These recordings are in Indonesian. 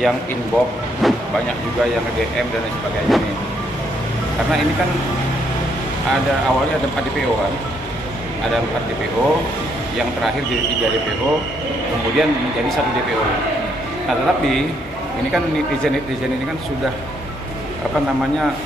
yang inbox, banyak juga yang DM dan lain sebagainya nih. Karena ini kan ada awalnya ada 4 DPO kan, ada 4 DPO, yang terakhir jadi 3 DPO, kemudian menjadi satu DPO. Nah tetapi ini kan netizen-netizen ini kan sudah apa namanya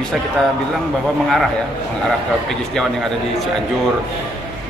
bisa kita bilang bahwa mengarah ya, mengarah ke Peggy Setiawan yang ada di Cianjur,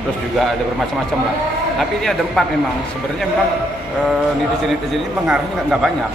terus juga ada bermacam-macam lah. Tapi ini ada empat memang. Sebenarnya memang eh, netizen-netizen ini mengarahnya nggak- banyak.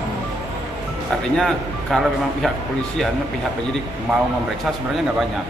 Artinya kalau memang pihak kepolisian, pihak penyidik mau memeriksa sebenarnya nggak banyak.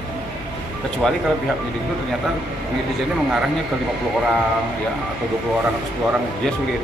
Kecuali kalau pihak penyidik itu ternyata netizen ini mengarahnya ke 50 orang ya atau 20 orang atau 10 orang dia sulit.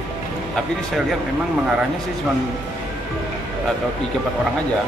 Tapi ini saya lihat memang mengarahnya sih cuma atau tiga empat orang aja.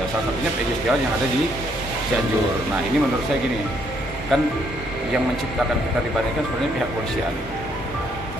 Ya salah satunya Peggy yang ada di Cianjur. Nah ini menurut saya gini, kan yang menciptakan kita dibandingkan sebenarnya pihak kepolisian.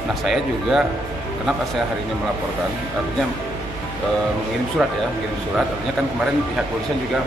Nah saya juga kenapa saya hari ini melaporkan? Artinya e, mengirim surat ya mengirim surat. Artinya kan kemarin pihak kepolisian juga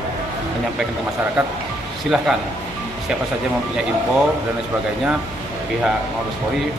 menyampaikan ke masyarakat silahkan siapa saja mempunyai info dan lain sebagainya pihak Mabes Polri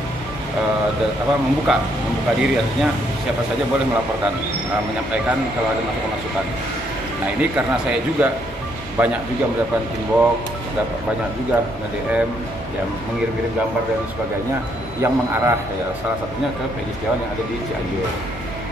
e, apa membuka membuka diri. Artinya siapa saja boleh melaporkan e, menyampaikan kalau ada masukan-masukan. Nah ini karena saya juga banyak juga mendapatkan inbox, dapat banyak juga nge-DM yang mengirim-kirim gambar dan sebagainya yang mengarah ya salah satunya ke Peggy Setiawan yang ada di Cianjur.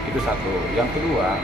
Itu satu. Yang kedua,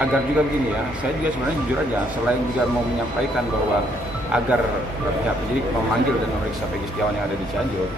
agar juga begini ya, saya juga sebenarnya jujur aja selain juga mau menyampaikan bahwa agar pihak penyidik memanggil dan memeriksa Peggy yang ada di Cianjur,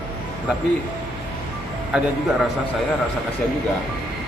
tapi ada juga rasa saya rasa kasihan juga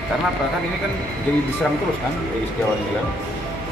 karena apa kan ini kan jadi diserang terus kan Peggy Setiawan ini kan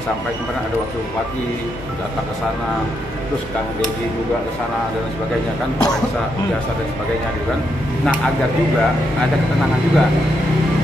sampai kemarin ada waktu bupati datang ke sana terus Kang Deddy juga ke sana dan sebagainya kan periksa jasa dan sebagainya gitu kan. Nah agar juga ada ketenangan juga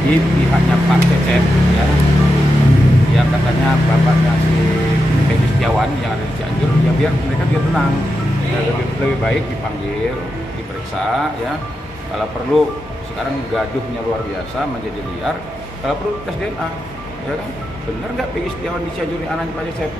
di pihaknya Pak Cecep ya. Yang katanya bapaknya si Peggy Setiawan yang ada di Cianjur ya biar mereka biar tenang. Ya, lebih, lebih baik dipanggil diperiksa ya. Kalau perlu sekarang gaduhnya luar biasa menjadi liar kalau perlu tes DNA ya kan? Benar nggak Peggy Setiawan di Cianjur anaknya Pak Cecep?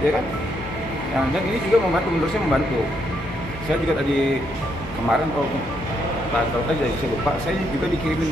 Ya kan ya, dan ini juga membantu menurut saya membantu. Saya juga tadi kemarin kalau Pak tahu tadi saya lupa. Saya juga dikirimin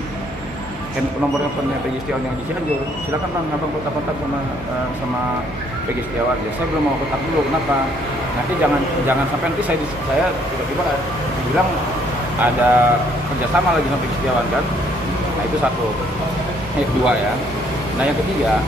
nomor handphonenya Peggy Setiawan yang di Cianjur. Silakan bang abang kontak-kontak sama eh, sama Peggy Setiawan. Ya saya belum mau kontak dulu. Kenapa? Nanti jangan jangan sampai nanti saya saya tiba-tiba bilang ada kerjasama lagi sama Peggy Setiawan kan? Nah itu satu. Yang kedua ya. Nah yang ketiga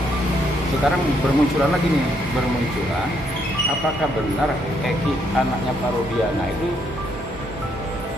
sekarang bermunculan lagi nih bermunculan apakah benar Eki anaknya Parodiana itu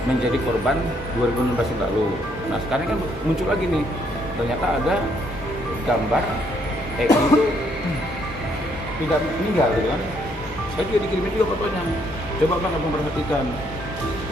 menjadi korban 2016 yang lalu. Nah sekarang kan muncul lagi nih, ternyata ada gambar Eki itu tidak meninggal gitu kan. Saya juga dikirimin juga fotonya. Coba bang abang perhatikan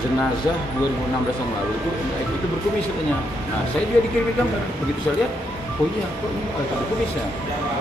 jenazah 2016 yang lalu itu Eki itu berkumis katanya. Nah saya juga dikirimin gambar. Begitu saya lihat, oh iya kok ini ada berkumis ya.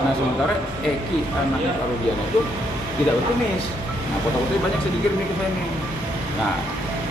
Nah sementara Eki anaknya Parodiana itu tidak berkumis. Nah foto-fotonya banyak ke saya nih. Nah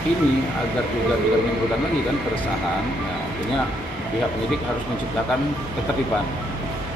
ini agar juga tidak menimbulkan lagi kan keresahan, nah, artinya pihak penyidik harus menciptakan ketertiban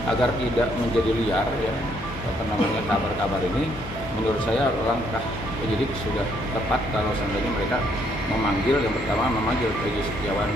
agar tidak menjadi liar ya apa namanya kabar-kabar ini. Menurut saya langkah penyidik sudah tepat kalau seandainya mereka memanggil yang pertama memanggil Peggy Setiawan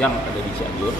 yang ada di Cianjur,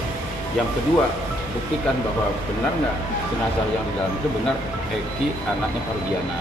yang kedua buktikan bahwa benar nggak jenazah yang di dalam itu benar Eki anaknya Pardiana.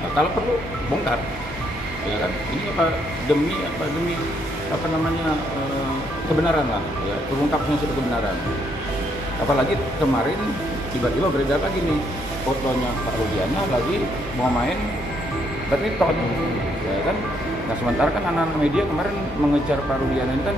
Nah, kalau perlu bongkar. Ya kan? Ini apa demi apa demi apa namanya eh, kebenaran lah. Ya terungkapnya suatu kebenaran. Apalagi kemarin tiba-tiba beredar lagi nih fotonya Pak Rudiana lagi mau main badminton. Ya kan? Nah sementara kan anak-anak media kemarin mengejar Pak Rudiana ini kan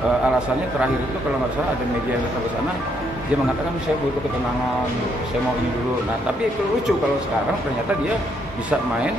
eh, alasannya terakhir itu kalau nggak salah ada media yang datang ke sana dia mengatakan saya butuh ketenangan saya mau ini dulu. Nah tapi itu lucu kalau sekarang ternyata dia bisa main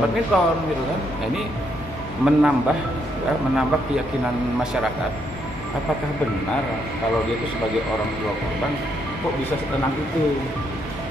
badminton. gitu kan. Nah, ini menambah ya, menambah keyakinan masyarakat. Apakah benar kalau dia itu sebagai orang tua korban kok bisa setenang itu?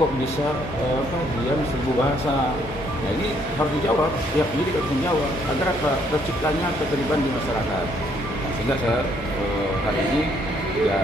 Kok bisa eh, apa dia seribu bahasa? Nah ini harus dijawab ya penyidik harus menjawab. Agar apa? Terciptanya keterlibatan di masyarakat. nah, sehingga saya eh, hari ini ya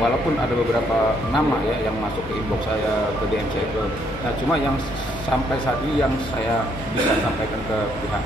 walaupun ada beberapa nama ya yang masuk ke inbox saya ke DM saya itu nah cuma yang sampai saat ini yang saya bisa sampaikan ke pihak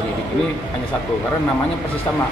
penyidik ini hanya satu karena namanya persis sama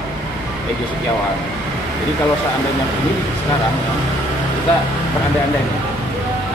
Egi Setiawan Jadi kalau seandainya penyidik sekarang kita berandai-andai.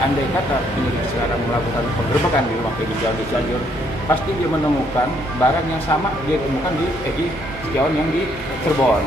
Andai kata penyidik sekarang melakukan penggerbekan di rumah Peggy Setiawan di Cianjur, pasti dia menemukan barang yang sama dia temukan di Peggy Setiawan yang di Cirebon.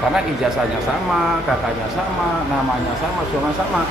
Karena ijazahnya sama, kakaknya sama, namanya sama, semua sama.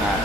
Nah,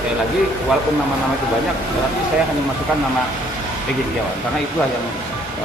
sekali lagi walaupun nama-nama itu banyak, tetapi saya hanya masukkan nama Peggy Setiawan karena itulah yang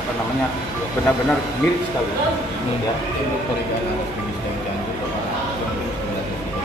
apa namanya benar-benar mirip sekali. Ya.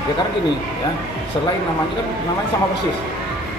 Ya karena gini ya, selain namanya kan namanya sama persis.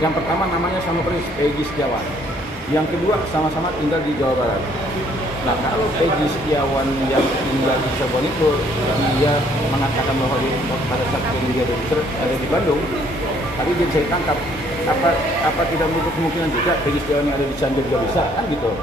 Yang pertama namanya sama persis Peggy Setiawan. Yang kedua sama-sama tinggal di Jawa Barat. Nah kalau Peggy Setiawan yang tinggal di itu dia mengatakan bahwa pada saat dia ada di, ada di Bandung, tapi dia bisa ditangkap. Apa apa tidak menutup kemungkinan juga Peggy Setiawan yang ada di Cianjur juga bisa kan gitu.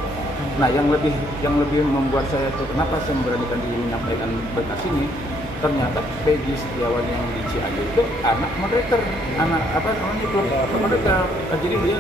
Nah yang lebih yang lebih membuat saya itu kenapa saya memberanikan diri menyampaikan berkas ini ternyata Peggy Setiawan yang di Cianjur itu anak moderator, anak apa namanya itu moderator. Jadi dia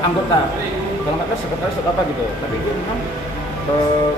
anggota, kalau nggak sekretaris atau apa gitu. Tapi dia memang eh,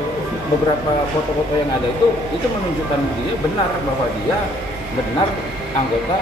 beberapa foto-foto yang ada itu itu menunjukkan dia benar bahwa dia benar anggota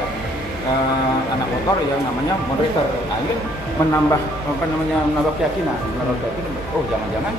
eh, anak motor yang namanya moderator. Nah, ini menambah apa namanya menambah keyakinan, menambah keyakinan. Oh jangan-jangan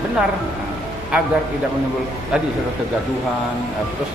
benar Nah, agar tidak menimbul tadi kegaduhan, eh, terus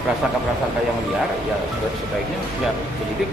prasangka-prasangka yang liar, ya sudah sebaiknya ya penyidik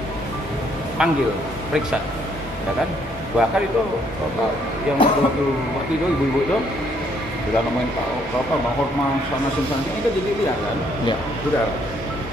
panggil, periksa, ya kan? Bahkan itu apa, yang waktu waktu itu ibu-ibu itu sudah ngomongin pak apa bang Horma sana sini sana sini itu jadi liar kan? Ya. Sudah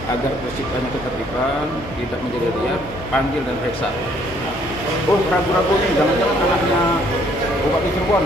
agar terciptanya ketertiban, tidak menjadi liar, panggil dan periksa. Oh ragu-ragu nih, jangan-jangan anaknya Bupati Cirebon,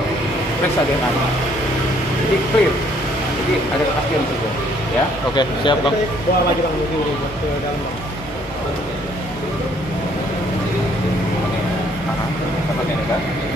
periksa DNA-nya. Jadi clear, jadi ada kepastian situ, ya. Oke, siap bang. Bawa lagi bang, ke dalam bang.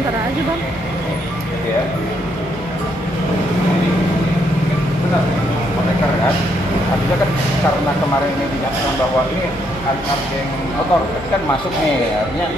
Ntar aja bang. gitu ya. Benar, mereka kan. Artinya kan karena kemarin ini dinyatakan bahwa ini antar geng motor, kan masuk nih, artinya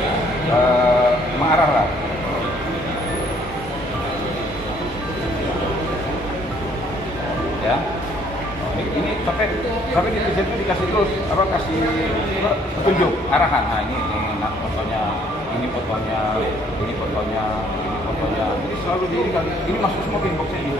eh, mengarah lah. Ya, ini, ini sampai sampai di itu dikasih terus apa kasih petunjuk arahan. Nah ini ini nah, fotonya ini fotonya ini fotonya ini fotonya. Jadi selalu diri kan ini masuk semua ke inboxnya ini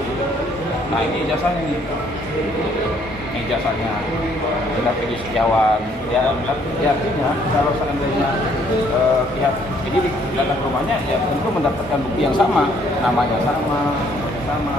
nah ini jasanya nih ini jasanya benar Peggy Setiawan. Ya ya artinya kalau seandainya eh, pihak penyidik datang ke rumahnya ya tentu mendapatkan bukti yang sama. Namanya sama sama.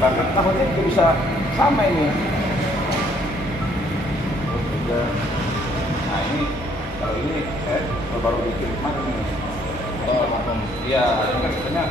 Bahkan tahunnya juga bisa sama ini juga, nah ini kalau ini saya baru bikin kemarin nih Oh. Iya, ini kan katanya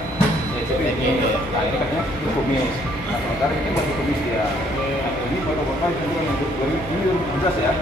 ya CPG. Nah ini katanya kumis. Nah sementara ini buat di kumis dia. Nah ini foto-foto itu juga yang 2000 ini 2017 ya.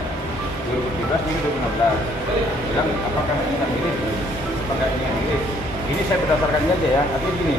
2017 ini 2016. Bilang apakah ini yang mirip? Apakah ini yang mirip? Ini saya berdasarkan aja ya. Artinya gini,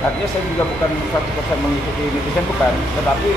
artinya saya juga bukan 100% mengikuti netizen bukan, tetapi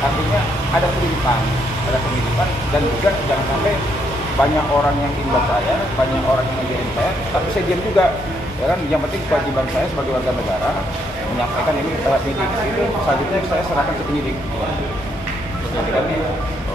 artinya ada pendidikan, ada pendidikan dan juga jangan sampai banyak orang yang inbox saya, banyak orang yang ngajarin saya, tapi saya diam juga. Ya kan, yang penting kewajiban saya sebagai warga negara menyampaikan ini kepada penyidik. Itu selanjutnya saya serahkan ke penyidik. Jadi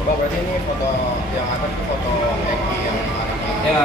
Bang, berarti ini foto yang atas itu foto Eki yang anak ya,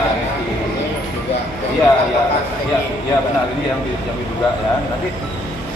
ini juga iya, iya, iya, iya benar ini yang yang diduga ya. Nanti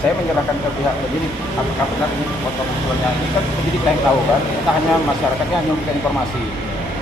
saya menyerahkan ke pihak penyidik apakah benar ini foto munculnya ini kan penyidik yang tahu kan? Kita hanya masyarakatnya hanya memberikan informasi.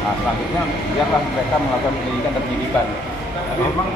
Nah selanjutnya biarlah mereka melakukan penyelidikan dan penyidikan. Tapi memang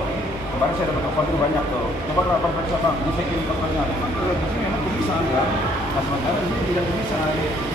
kemarin saya dapat telepon itu banyak tuh. Coba lapor periksa bang ini saya kirim teleponnya. Memang di sini memang bisa ya. Nah sementara di sini tidak bisa.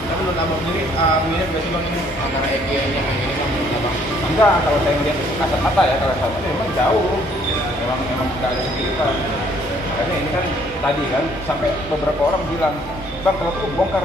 Tapi menurut abang sendiri uh, mirip gak sih bang ini antara Eki yang ini abang? enggak kalau saya melihat kasat mata ya kalau mata memang jauh. Memang memang tidak ada sekiritan karena ini kan tadi kan sampai beberapa orang bilang bang kalau perlu bongkar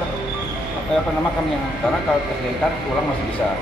eh, apa nama makamnya karena kalau terjengkar pulang masih bisa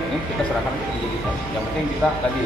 ini kita serahkan ke identitas yang penting kita tadi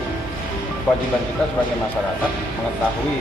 kewajiban kita sebagai masyarakat mengetahui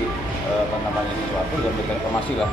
eh, apa namanya sesuatu dan berikan informasi lah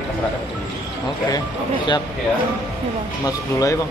kita serahkan ke penyidik Oke, siap. Ya Iya bang. Masuk dulu aja bang.